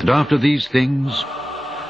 And after these things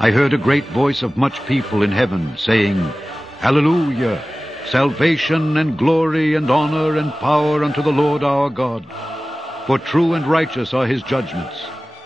I heard a great voice of much people in heaven, saying, Hallelujah! Salvation and glory and honor and power unto the Lord our God. For true and righteous are his judgments.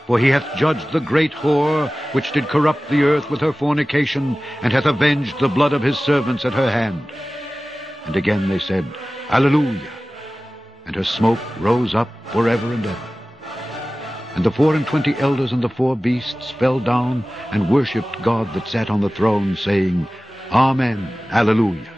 For he hath judged the great whore, which did corrupt the earth with her fornication, and hath avenged the blood of his servants at her hand. And again they said, Hallelujah! And her smoke rose up for ever and ever. And the four and twenty elders and the four beasts fell down and worshipped God that sat on the throne, saying, Amen, Hallelujah.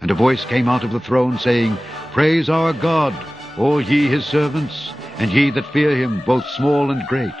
And a voice came out of the throne, saying, Praise our God, all ye his servants, and ye that fear him, both small and great.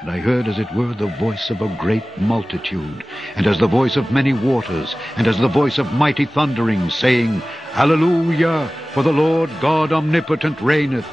And I heard as it were the voice of a great multitude, and as the voice of many waters, and as the voice of mighty thundering, saying, Hallelujah, for the Lord God omnipotent reigneth.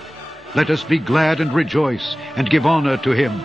Let us be glad and rejoice, and give honor to him.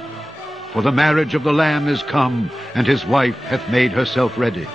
For the marriage of the Lamb is come, and his wife hath made herself ready.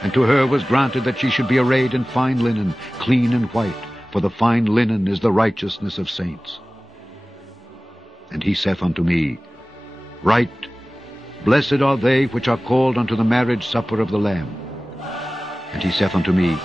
And to her was granted that she should be arrayed in fine linen, clean and white, for the fine linen is the righteousness of saints. And he saith unto me, Write, Blessed are they which are called unto the marriage supper of the Lamb. And he saith unto me,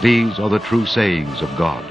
These are the true sayings of God.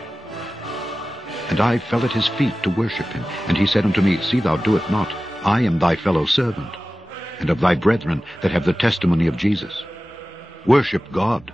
And I fell at his feet to worship him. And he said unto me, See thou do it not. I am thy fellow servant, and of thy brethren that have the testimony of Jesus. Worship God,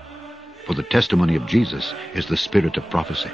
for the testimony of Jesus is the spirit of prophecy.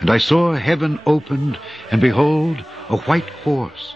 And I saw heaven opened, and behold, a white horse,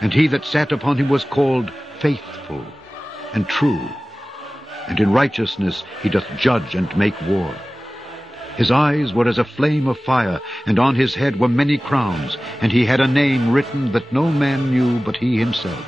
and he that sat upon him was called Faithful and True, and in righteousness he doth judge and make war. His eyes were as a flame of fire, and on his head were many crowns, and he had a name written that no man knew but he himself.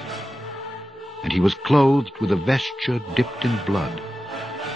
And he was clothed with a vesture dipped in blood,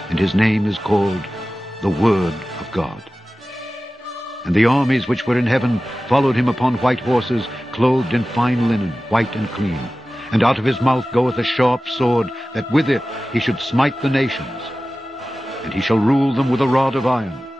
and his name is called the Word of God. And the armies which were in heaven followed him upon white horses, clothed in fine linen, white and clean. And out of his mouth goeth a sharp sword, that with it he should smite the nations. And he shall rule them with a rod of iron.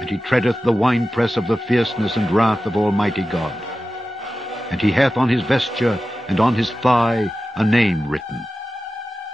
And he treadeth the winepress of the fierceness and wrath of Almighty God. And he hath on his vesture and on his thigh a name written,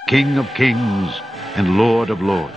King of kings and Lord of lords.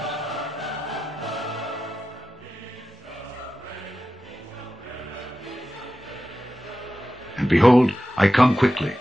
And behold, I come quickly.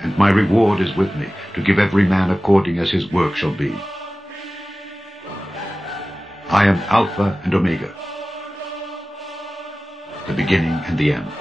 And my reward is with me, to give every man according as his work shall be. I am Alpha and Omega, the beginning and the end,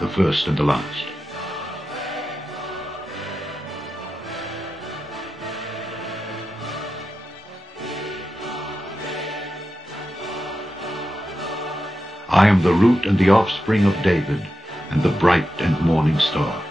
the first and the last. I am the root and the offspring of David, and the bright and morning star.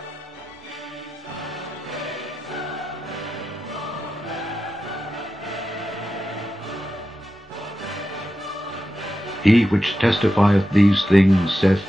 He which testifieth these things saith,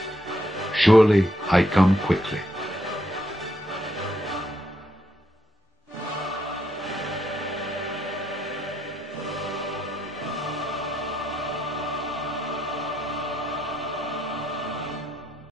Surely I come quickly.